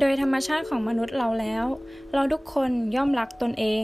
โดยธรรมชาติของมนุษย์เราแล้ว เราทุกคนย่อมรักตนเอง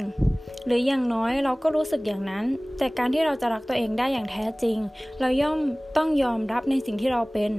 หรืออย่างน้อยเราก็รู้สึกอย่างนั้น แต่การที่เราจะรักตัวเองได้อย่างแท้จริง เราย่อมต้องยอมรับในสิ่งที่เราเป็น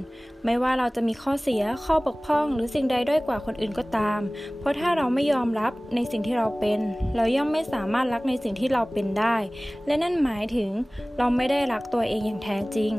ไม่ว่าเราจะมีข้อเสียข้อบกพร่อง หรือสิ่งใดด้อยกว่าคนอื่นก็ตาม เพราะถ้าเราไม่ยอมรับในสิ่งที่เราเป็น เราย่อมไม่สามารถรักในสิ่งที่เราเป็นได้ และนั่นหมายถึงเราไม่ได้รักตัวเองอย่างแท้จริง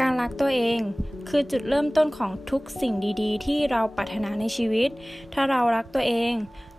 การรักตัวเองคือจุดเริ่มต้นของทุกสิ่งดีๆ ที่เราปรารถนาในชีวิต ถ้าเรารักตัวเอง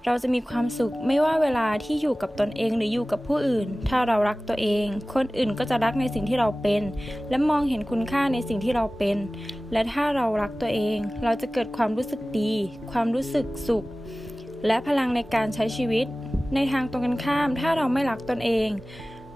เราจะมีความสุขไม่ว่าเวลาที่อยู่กับตนเองหรืออยู่กับผู้อื่น ถ้าเรารักตัวเอง คนอื่นก็จะรักในสิ่งที่เราเป็น และมองเห็นคุณค่าในสิ่งที่เราเป็น และถ้าเรารักตัวเอง เราจะเกิดความรู้สึกดี ความรู้สึกสุข และพลังในการใช้ชีวิต ในทางตรงกันข้าม ถ้าเราไม่รักตนเอง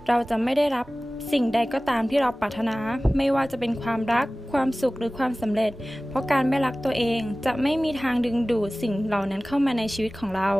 เราจะไม่ได้รับ สิ่งใดก็ตามที่เราปรารถนา ไม่ว่าจะเป็นความรัก ความสุขหรือความสำเร็จ เพราะการไม่รักตัวเองจะไม่มีทางดึงดูดสิ่งเหล่านั้นเข้ามาในชีวิตของเรา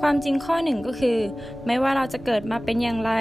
ความจริงข้อหนึ่งก็คือ ไม่ว่าเราจะเกิดมาเป็นอย่างไร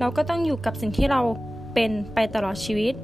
เราก็ต้องอยู่กับสิ่งที่เราเป็นไปตลอดชีวิต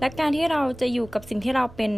และการที่เราจะอยู่กับสิ่งที่เราเป็น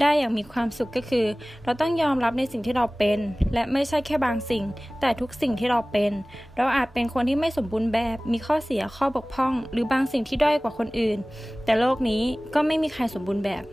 ได้อย่างมีความสุขก็คือ เราต้องยอมรับในสิ่งที่เราเป็น และไม่ใช่แค่บางสิ่ง แต่ทุกสิ่งที่เราเป็น เราอาจเป็นคนที่ไม่สมบูรณ์แบบ มีข้อเสียข้อบกพร่อง หรือบางสิ่งที่ด้อยกว่าคนอื่น แต่โลกนี้ก็ไม่มีใครสมบูรณ์แบบ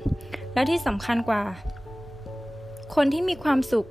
แล้วที่สำคัญกว่า คนที่มีความสุข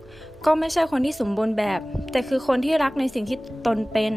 ก็ไม่ใช่คนที่สมบูรณ์แบบ แต่คือคนที่รักในสิ่งที่ตนเป็น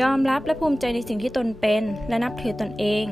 ยอมรับและภูมิใจในสิ่งที่ตนเป็น และนับถือตนเอง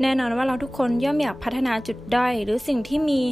แน่นอนว่าเราทุกคนย่อมอยากพัฒนาจุดด้อยหรือสิ่งที่มี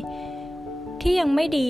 ที่ยังไม่ดี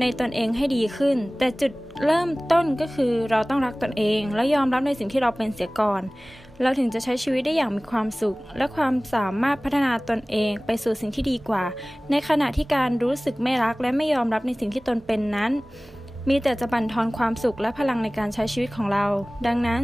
ในตนเองให้ดีขึ้น แต่จุดเริ่มต้นก็คือเราต้องรักตนเอง และยอมรับในสิ่งที่เราเป็นเสียก่อน เราถึงจะใช้ชีวิตได้อย่างมีความสุข และความสามารถพัฒนาตนเองไปสู่สิ่งที่ดีกว่า ในขณะที่การรู้สึกไม่รักและไม่ยอมรับในสิ่งที่ตนเป็นนั้น มีแต่จะบั่นทอนความสุขและพลังในการใช้ชีวิตของเรา ดังนั้น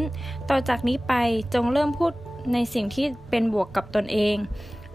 ต่อจากนี้ไปจงเริ่มพูดในสิ่งที่เป็นบวกกับตนเอง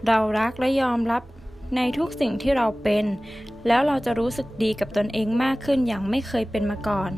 เรารักและยอมรับ ในทุกสิ่งที่เราเป็น แล้วเราจะรู้สึกดีกับตนเองมากขึ้นอย่างไม่เคยเป็นมาก่อน